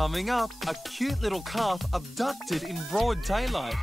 Coming up, a cute little calf abducted in broad daylight.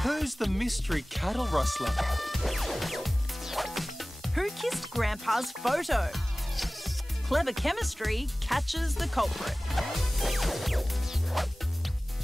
Who's the mystery cattle rustler? Who kissed Grandpa's photo? Clever chemistry catches the culprit.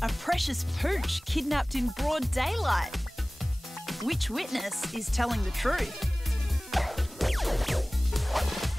A precious pooch kidnapped in broad daylight. Which witness is telling the truth?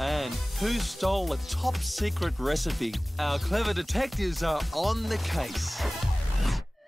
And who stole a top secret recipe? Our clever detectives are on the case.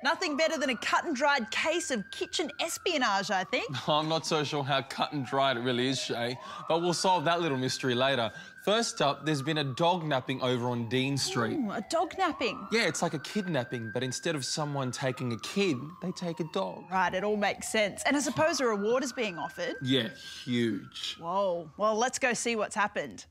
Nothing better than a cut and dried case of kitchen espionage, I think. I'm not so sure how cut and dried it really is, Shay, but we'll solve that little mystery later. First up, there's been a dog napping over on Dean Street. Ooh, a dog napping. Yeah, it's like a kidnapping, but instead of someone taking a kid, they take a dog. Right, it all makes sense. And I suppose a reward is being offered. Yeah, huge. Whoa. Well, let's go see what's happened.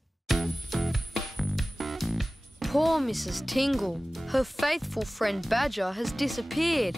Poor Mrs. Tingle. Her faithful friend Badger has disappeared.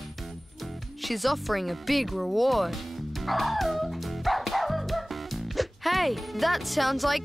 She's offering a big reward. Hey, that sounds like.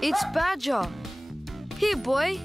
It's Badger. Here, boy.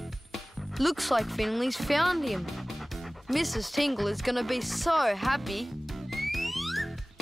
Looks like Finlay's found him. Mrs. Tingle is going to be so happy.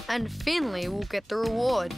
And Finlay will get the reward.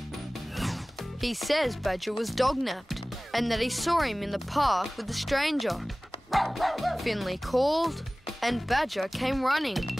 He says Badger was dognapped and that he saw him in the park with a stranger. Finlay called and Badger came running.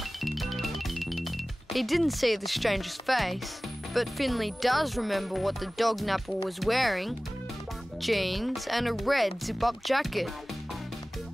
He didn't see the stranger's face, but Finlay does remember what the dog napper was wearing jeans and a red zip up jacket.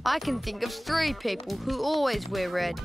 I can think of three people who always wear red.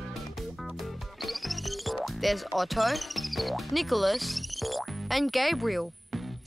There's Otto, Nicholas, and Gabriel.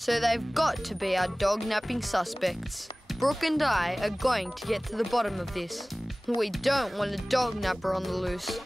So they've got to be our dog napping suspects. Brooke and I are going to get to the bottom of this. We don't want a dog napper on the loose.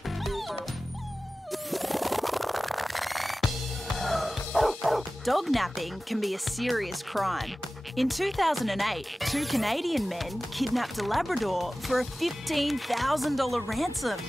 Dog napping can be a serious crime. In 2008, two Canadian men kidnapped a Labrador for a $15,000 ransom.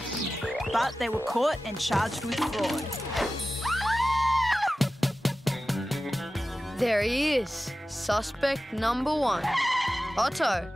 But they were caught and charged with fraud. There he is, suspect number one. Otto.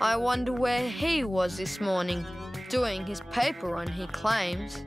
I wonder where he was this morning, doing his paper run, he claims.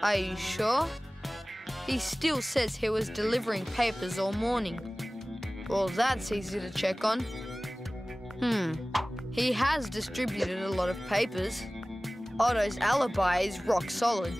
Are you sure? He still says he was delivering papers all morning. Well, that's easy to check on. Hmm, he has distributed a lot of papers. Otto's alibi is rock solid.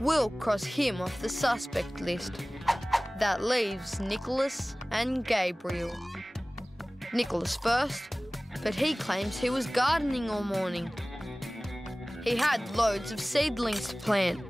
We'll cross him off the suspect list. That leaves Nicholas and Gabriel. Nicholas first, but he claims he was gardening all morning. He had loads of seedlings to plant.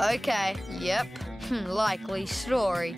Okay, yep, likely story.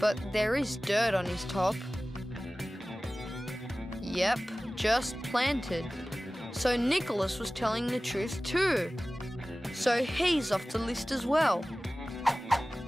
But there is dirt on his top. Yep, just planted. So Nicholas was telling the truth too. So he's off the list as well.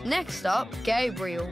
Next up, Gabriel.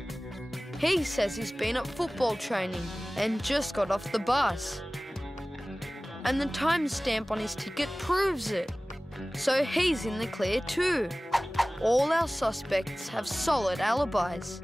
He says he's been at football training and just got off the bus. And the timestamp on his ticket proves it. So he's in the clear too. All our suspects have solid alibis.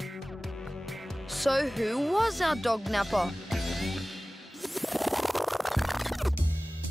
So who was our dog napper?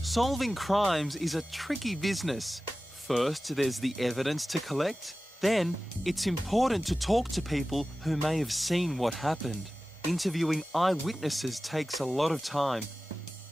Solving crimes is a tricky business. First, there's the evidence to collect. Then, it's important to talk to people who may have seen what happened. Interviewing eyewitnesses takes a lot of time,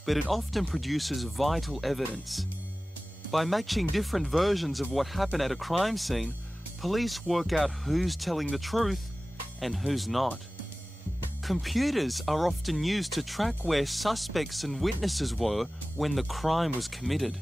but it often produces vital evidence. By matching different versions of what happened at a crime scene, police work out who's telling the truth and who's not. Computers are often used to track where suspects and witnesses were when the crime was committed.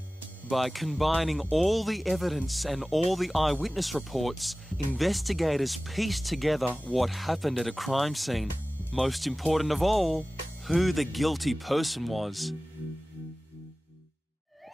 By combining all the evidence and all the eyewitness reports, investigators pieced together what happened at a crime scene. Most important of all, who the guilty person was.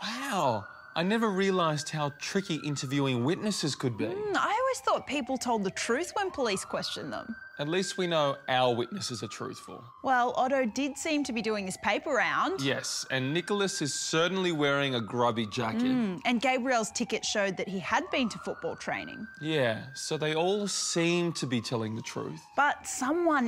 Wow, I never realised how tricky interviewing witnesses could be. Hmm, I always thought people told the truth when police questioned them. At least we know our witnesses are truthful. Well, Otto did seem to be doing his paper round. Yes, and Nicholas is certainly wearing a grubby jacket. Mm, and Gabriel's ticket showed that he had been to football training. Yeah, so they all seem to be telling the truth. But someone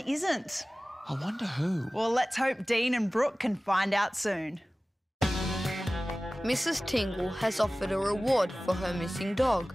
isn't. I wonder who. Well, let's hope Dean and Brooke can find out soon. Mrs. Tingle has offered a reward for her missing dog.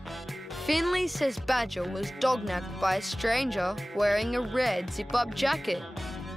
Finlay says Badger was dognapped by a stranger wearing a red zip-up jacket.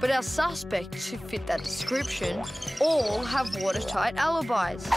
But our suspects who fit that description all have watertight alibis.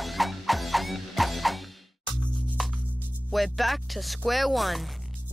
We're back to square one.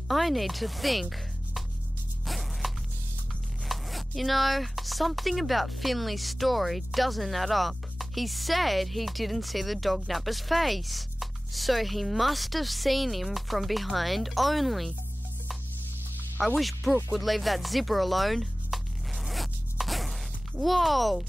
I need to think. You know, something about Finlay's story doesn't add up. He said he didn't see the dog napper's face, so he must have seen him from behind only. I wish Brooke would leave that zipper alone. Whoa!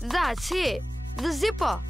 That's it! The zipper!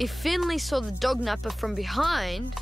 If Finlay saw the dog napper from behind,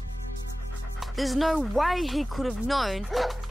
there's no way he could have known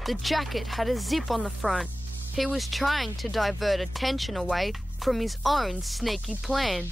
the jacket had a zip on the front. He was trying to divert attention away from his own sneaky plan.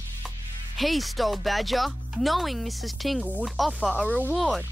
He stole Badger, knowing Mrs. Tingle would offer a reward.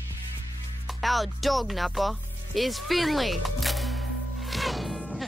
Our dog napper is Finlay.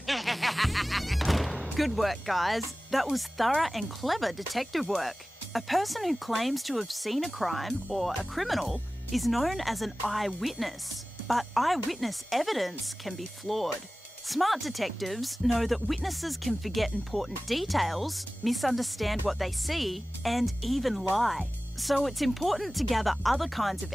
Good work, guys. That was thorough and clever detective work. A person who claims to have seen a crime or a criminal is known as an eyewitness, but eyewitness evidence can be flawed. Smart detectives know that witnesses can forget important details, misunderstand what they see, and even lie. So it's important to gather other kinds of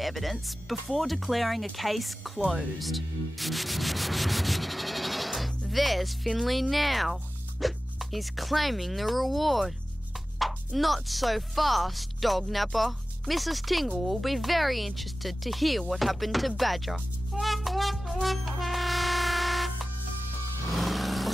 evidence before declaring a case closed. There's Finlay now. He's claiming the reward. Not so fast, dog napper. Mrs. Tingle will be very interested to hear what happened to Badger.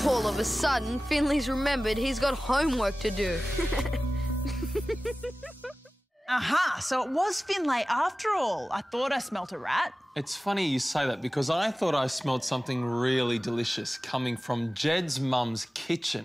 All of a sudden, Finlay's remembered he's got homework to do. Aha, so it was Finlay after all. I thought I smelt a rat. It's funny you say that because I thought I smelled something really delicious coming from Jed's mum's kitchen.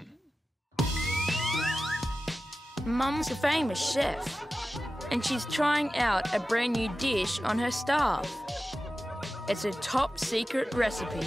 Mum's a famous chef, and she's trying out a brand new dish on her staff. It's a top secret recipe.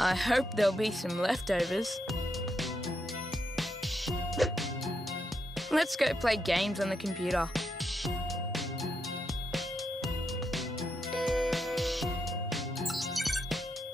I hope there'll be some leftovers. Let's go play games on the computer.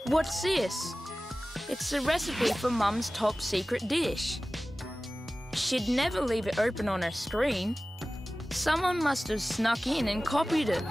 What's this? It's the recipe for Mum's top secret dish. She'd never leave it open on her screen. Someone must have snuck in and copied it.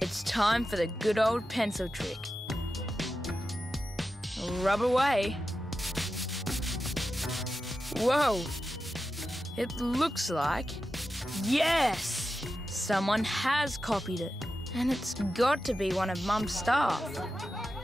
It's time for the good old pencil trick. Rub away. Whoa! It looks like. Yes! Someone has copied it. And it's got to be one of Mum's staff.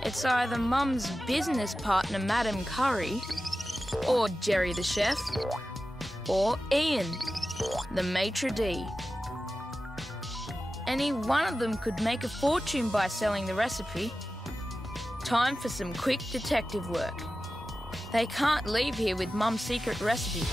It's either Mum's business partner, Madam Curry, or Jerry the chef, or Ian, the maitre d'. Any one of them could make a fortune by selling the recipe. Time for some quick detective work. They can't leave here with Mum's secret recipe.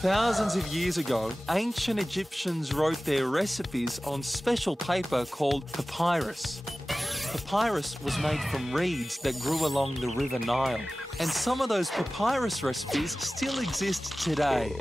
Thousands of years ago, ancient Egyptians wrote their recipes on special paper called papyrus. Papyrus was made from reeds that grew along the River Nile, and some of those papyrus recipes still exist today.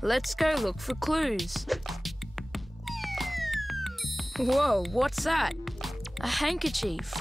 Let's go look for clues. Whoa, what's that? A handkerchief.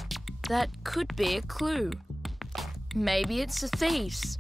That could be a clue. Maybe it's the thieves.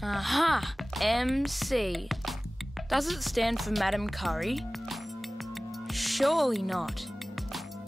Aha! MC. Does it stand for Madam Curry? Surely not.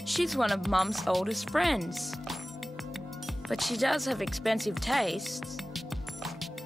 She's one of Mum's oldest friends. But she does have expensive tastes.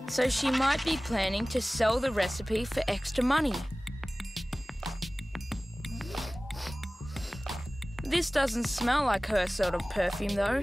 So she might be planning to sell the recipe for extra money. This doesn't smell like her sort of perfume, though.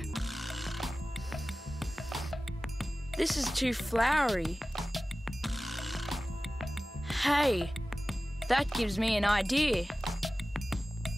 This is too flowery. Hey, that gives me an idea.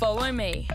Follow me.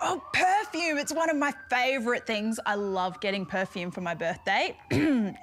Oh, perfume. It's one of my favourite things. I love getting perfume for my birthday. hint,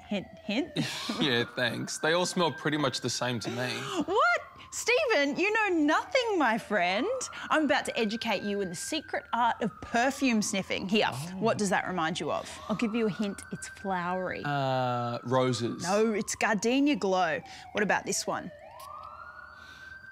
hint. yeah, thanks. They all smell pretty much the same to me. What? Stephen, you know nothing, my friend. I'm about to educate you in the secret art of perfume sniffing. Here, what does that remind you of? I'll give you a hint. It's flowery. Uh, roses. no, it's Gardenia Glow. What about this one?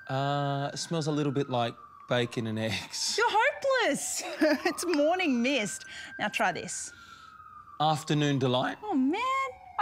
Uh, it smells a little bit like bacon and eggs. You're hopeless. it's morning mist. Now try this. Afternoon delight. Oh, man.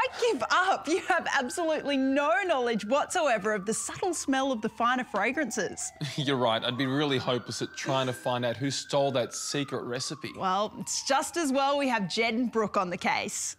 I give up. You have absolutely no knowledge whatsoever of the subtle smell of the finer fragrances. You're right. I'd be really hopeless at trying to find out who stole that secret recipe. Well, it's just as well we have Jed and Brooke on the case.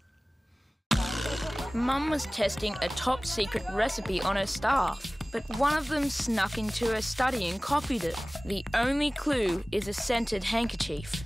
Mum was testing a top secret recipe on her staff, but one of them snuck into her study and copied it. The only clue is a scented handkerchief.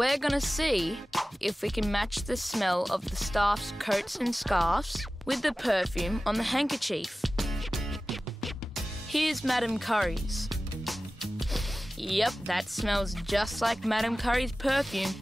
We're gonna see if we can match the smell of the staff's coats and scarves with the perfume on the handkerchief. Here's Madame Curry's. Yep, that smells just like Madame Curry's perfume.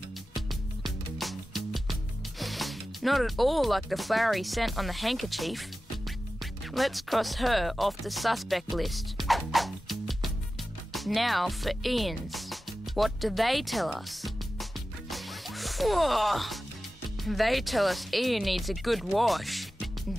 Not at all like the flowery scent on the handkerchief. Let's cross her off the suspect list. Now for Ian's. What do they tell us? They tell us Ian needs a good wash.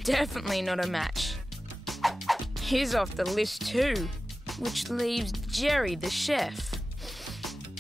Definitely not a match. He's off the list too, which leaves Jerry the chef.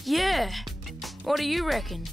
Yeah, what do you reckon?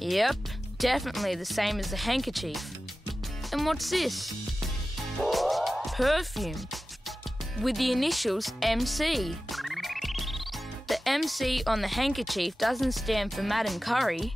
Yep, definitely the same as the handkerchief. And what's this? Perfume. With the initials MC. MC on the handkerchief doesn't stand for Madame Curry.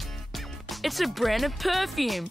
It's a brand of perfume.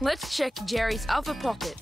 Let's check Jerry's other pocket.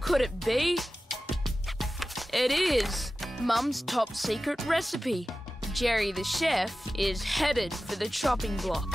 Could it be? It is. Mum's top secret recipe. Jerry the chef is headed for the chopping block.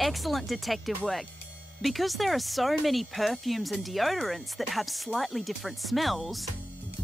Excellent detective work. Because there are so many perfumes and deodorants that have slightly different smells,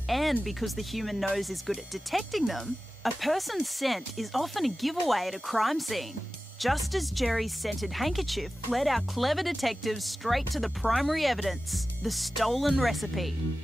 and because the human nose is good at detecting them, a person's scent is often a giveaway at a crime scene. Just as Jerry's scented handkerchief led our clever detectives straight to the primary evidence the stolen recipe.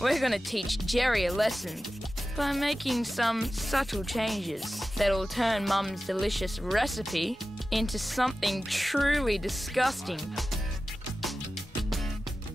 We're gonna teach Jerry a lesson by making some subtle changes that'll turn Mum's delicious recipe into something truly disgusting.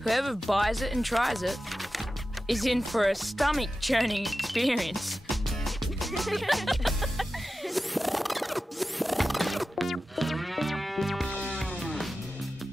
Whoever buys it and tries it is in for a stomach churning experience.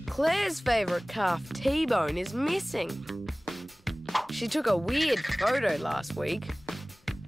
Claire's favourite calf, T-Bone, is missing. She took a weird photo last week.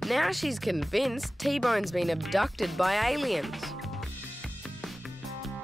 Now she's convinced T-Bone's been abducted by aliens.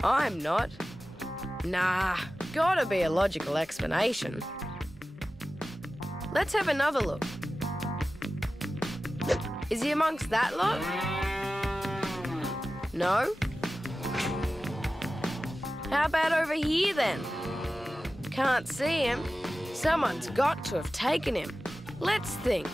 I'm not. Nah, gotta be a logical explanation. Let's have another look. Is he amongst that lot? No? How about over here then? Can't see him. Someone's got to have taken him. Let's think.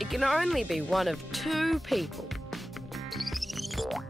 It can only be one of two people.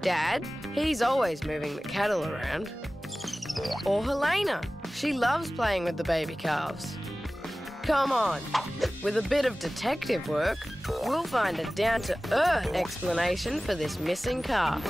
Dad, he's always moving the cattle around. Or Helena, she loves playing with the baby calves. Come on, with a bit of detective work, we'll find a down to earth explanation for this missing calf.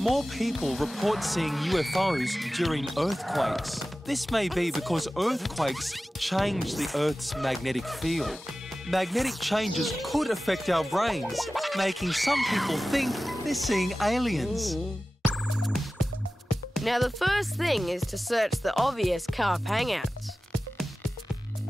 More people report seeing UFOs during earthquakes. This may be because earthquakes change the Earth's magnetic field. Magnetic changes could affect our brains, making some people think they're seeing aliens. Now, the first thing is to search the obvious calf hangouts.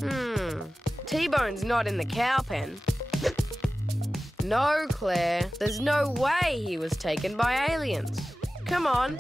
Hmm, T-Bone's not in the cow pen. No, Claire, there's no way he was taken by aliens. Come on,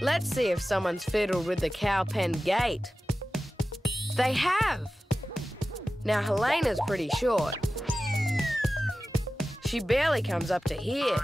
let's see if someone's fiddled with the cow pen gate. They have! Now, Helena's pretty short. She barely comes up to here.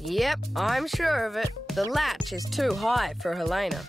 Yep, I'm sure of it. The latch is too high for Helena.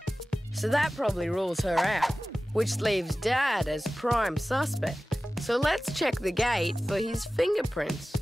So that probably rules her out, which leaves Dad as prime suspect. So let's check the gate for his fingerprints.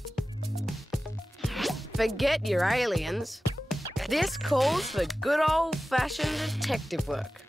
Forget your aliens. This calls for good old-fashioned detective work.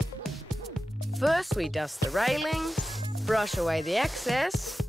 First we dust the railings, brush away the excess,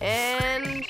and...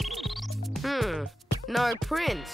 Hmm, no prints.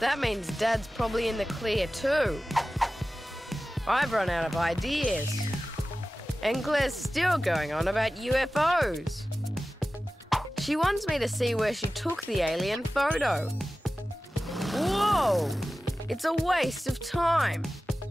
That means Dad's probably in the clear too. I've run out of ideas. And Claire's still going on about UFOs. She wants me to see where she took the alien photo. Whoa! It's a waste of time.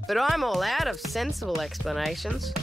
But I'm all out of sensible explanations.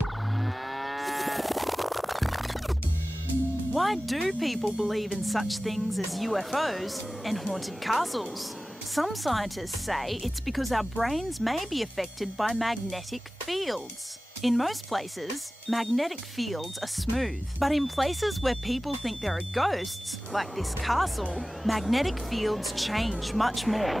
Why do people believe in such things as UFOs and haunted castles? Some scientists say it's because our brains may be affected by magnetic fields. In most places, magnetic fields are smooth, but in places where people think there are ghosts, like this castle, magnetic fields change much more.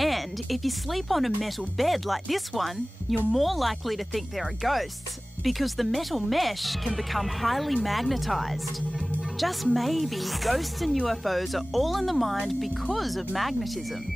And if you sleep on a metal bed like this one, you're more likely to think there are ghosts because the metal mesh can become highly magnetised. Just maybe ghosts and UFOs are all in the mind because of magnetism,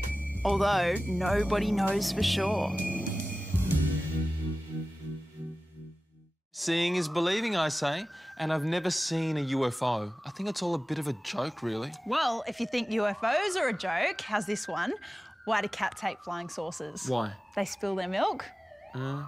although nobody knows for sure. Seeing is believing, I say, and I've never seen a UFO. I think it's all a bit of a joke, really. Well, if you think UFOs are a joke, how's this one? Why do cats hate flying saucers? Why? They spill their milk. Uh.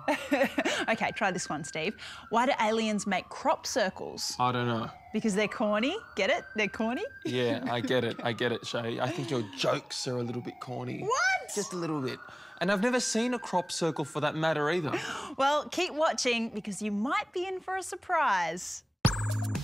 okay, try this one, Steve. Why do aliens make crop circles? I don't know. Because they're corny. Get it? They're corny? Yeah, I get it. I get it, Shay. I think your jokes are a little bit corny. What? Just a little bit. And I've never seen a crop circle for that matter either. Well, keep watching because you might be in for a surprise.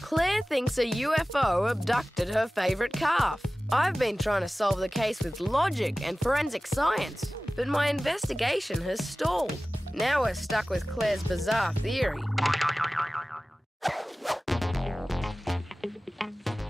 Claire thinks a UFO abducted her favourite calf. I've been trying to solve the case with logic and forensic science, but my investigation has stalled. Now we're stuck with Claire's bizarre theory.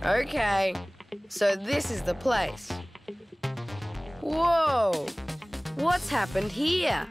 Okay, so this is the place. Whoa! What's happened here?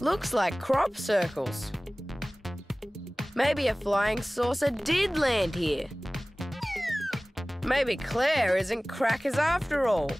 Looks like crop circles. Maybe a flying saucer did land here. Maybe Claire isn't crackers after all.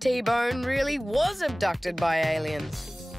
T-Bone really was abducted by aliens.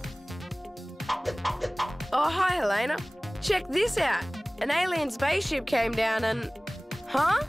Oh, hi, Helena. Check this out. An alien spaceship came down and... Huh?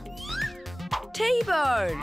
T-Bone!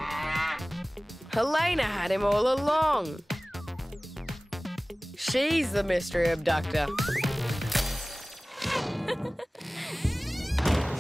Helena had him all along. She's the mystery abductor.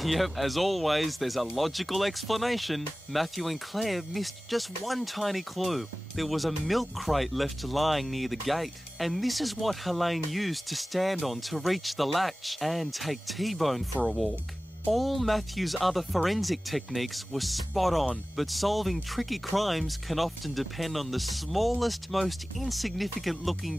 Yep, as always, there's a logical explanation. Matthew and Claire missed just one tiny clue. There was a milk crate left lying near the gate. And this is what Helena used to stand on to reach the latch and take T-Bone for a walk. All Matthew's other forensic techniques were spot on, but solving tricky crimes can often depend on the smallest, most insignificant looking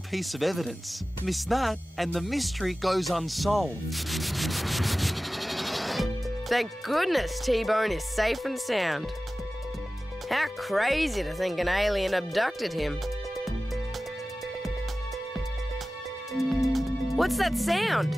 piece of evidence. Miss that, and the mystery goes unsolved. Thank goodness T-Bone is safe and sound. How crazy to think an alien abducted him. What's that sound?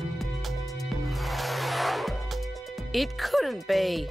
It couldn't be.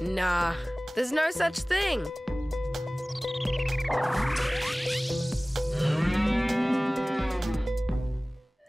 Nah, there's no such thing.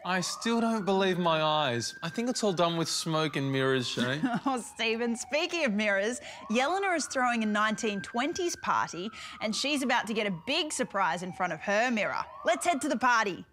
I still don't believe my eyes. I think it's all done with smoke and mirrors, Shay. Oh, Stephen, speaking of mirrors, Yelena is throwing a 1920s party and she's about to get a big surprise in front of her mirror. Let's head to the party.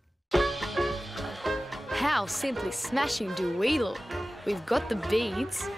How simply smashing do we look? We've got the beads,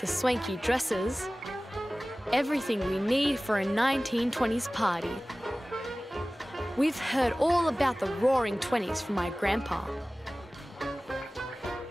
the swanky dresses, everything we need for a 1920s party. We've heard all about the roaring 20s from my grandpa.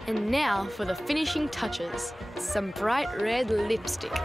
And now for the finishing touches some bright red lipstick.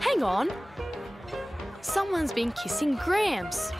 Hang on! Someone's been kissing Gramps.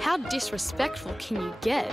How disrespectful can you get?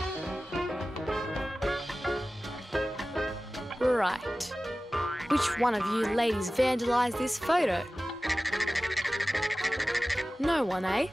Right. Which one of you ladies vandalised this photo? No one, eh?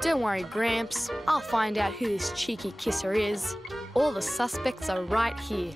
Don't worry, Gramps. I'll find out who this cheeky kisser is. All the suspects are right here.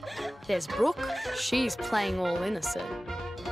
There's Brooke, she's playing all innocent.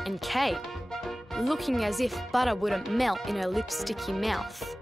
And Kate, looking as if butter wouldn't melt in her lipsticky mouth.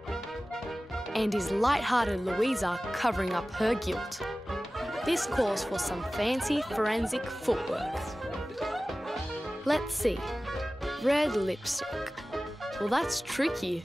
And is light-hearted Louisa covering up her guilt. This calls for some fancy forensic footwork. Let's see. Red lipstick. Well, that's tricky.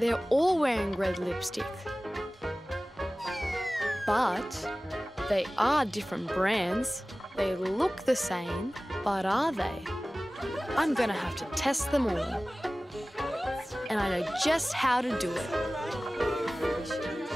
They're all wearing red lipstick. But they are different brands. They look the same, but are they? I'm gonna have to test them all. And I know just how to do it.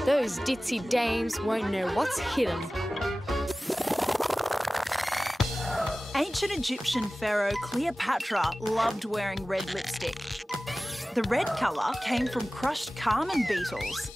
Those ditzy dames won't know what's hidden. Ancient Egyptian pharaoh Cleopatra loved wearing red lipstick. The red colour came from crushed carmine beetles.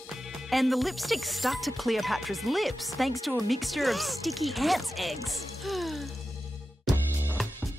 And the lipstick stuck to Cleopatra's lips thanks to a mixture of sticky ants' eggs.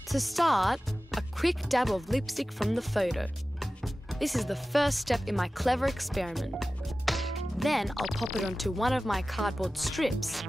To start, a quick dab of lipstick from the photo. This is the first step in my clever experiment. Then I'll pop it onto one of my cardboard strips.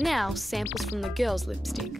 Now, samples from the girl's lipstick.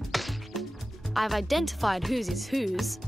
I've identified whose is whose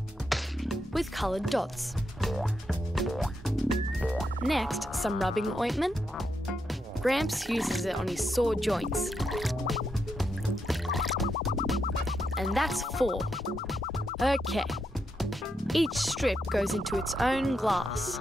with coloured dots. Next, some rubbing ointment. Gramps uses it on his sore joints. And that's four. Okay. Each strip goes into its own glass.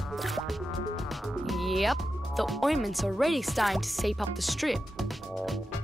Yep, the ointment's already starting to seep up the strip.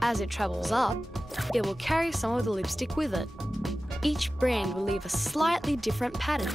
As it travels up, it will carry some of the lipstick with it. Each brand will leave a slightly different pattern.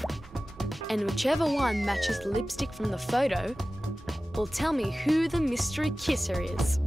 And whichever one matches the lipstick from the photo will tell me who the mystery kisser is.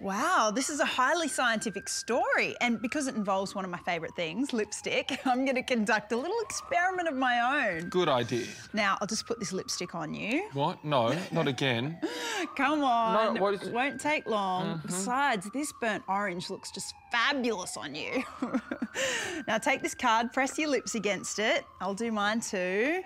Wow, this is a highly scientific story. And because it involves one of my favourite things, lipstick, I'm going to conduct a little experiment of my own. Good idea. Now, I'll just put this lipstick on you. What? No, not again. Come on. No, what is it it? won't take long. Mm-hmm. Besides, this burnt orange looks just fabulous on you. now, take this card, press your lips against it. I'll do mine too.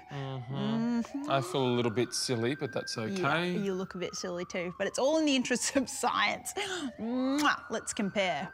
Mm-hmm. I feel a little bit silly, but that's Yeah, okay. you look a bit silly too, but it's all in the interest of science. Let's compare.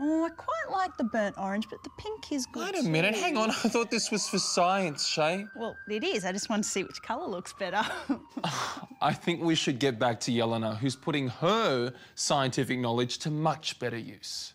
Oh, I quite like the burnt orange, but the pink is good. Wait a minute, hang on. I thought this was for science, Shay. Well, it is. I just want to see which colour looks better. I think we should get back to Yelena, who's putting her scientific knowledge to much better use.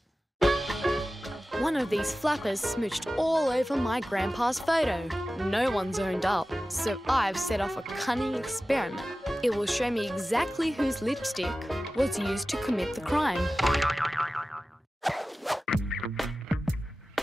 One of these flappers smooched all over my grandpa's photo. No one's owned up, so I've set off a cunning experiment. It will show me exactly whose lipstick was used to commit the crime.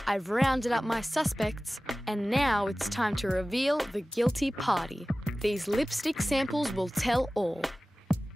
I've rounded up my suspects, and now it's time to reveal the guilty party. These lipstick samples will tell all.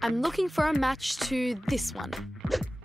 I'm looking for a match to this one.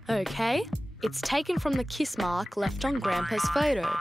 Okay, it's taken from the kiss mark left on Grandpa's photo.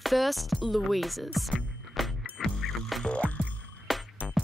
First, Louisa's.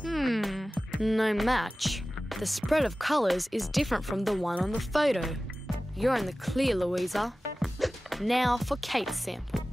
Hmm, no match. The spread of colours is different from the one on the photo. You're in the clear, Louisa. Now for Kate's sample.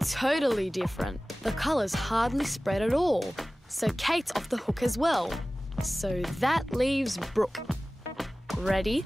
Totally different. The colours hardly spread at all. So Kate's off the hook as well. So that leaves Brooke. Ready?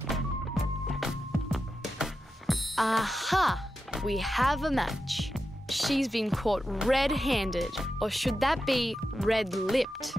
Aha! We have a match. She's been caught red handed, or should that be red lipped?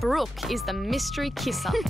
Brooke is the mystery kisser.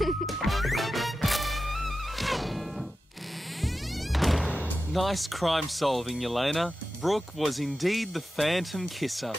Nice crime solving, Yelena. Brooke was indeed the phantom kisser.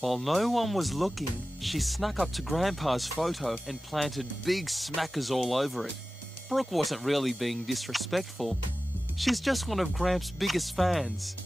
While no one was looking, she snuck up to Grandpa's photo and planted big smackers all over it. Brooke wasn't really being disrespectful. She's just one of Gramps' biggest fans.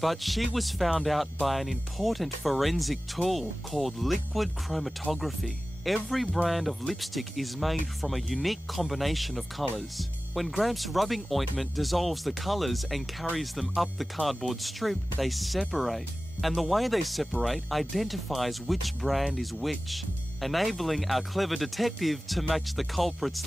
But she was found out by an important forensic tool called liquid chromatography. Every brand of lipstick is made from a unique combination of colours. When Gramps' rubbing ointment dissolves the colours and carries them up the cardboard strip, they separate. And the way they separate identifies which brand is which, enabling our clever detective to match the culprit's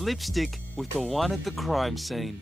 lipstick with the one at the crime scene.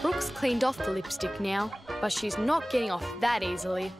Brooke's cleaned off the lipstick now, but she's not getting off that easily.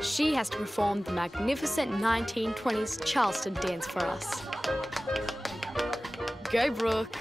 She has to perform the magnificent 1920s Charleston dance for us. Go, Brooke.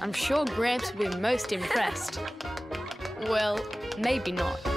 I'm sure Gramps will be most impressed. Well, maybe not.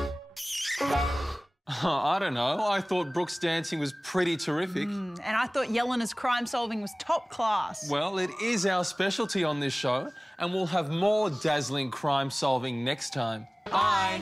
I don't know. I thought Brooke's dancing was pretty terrific. Hmm, and I thought Yelena's crime solving was top class. Well, it is our specialty on this show, and we'll have more dazzling crime solving next time. Bye.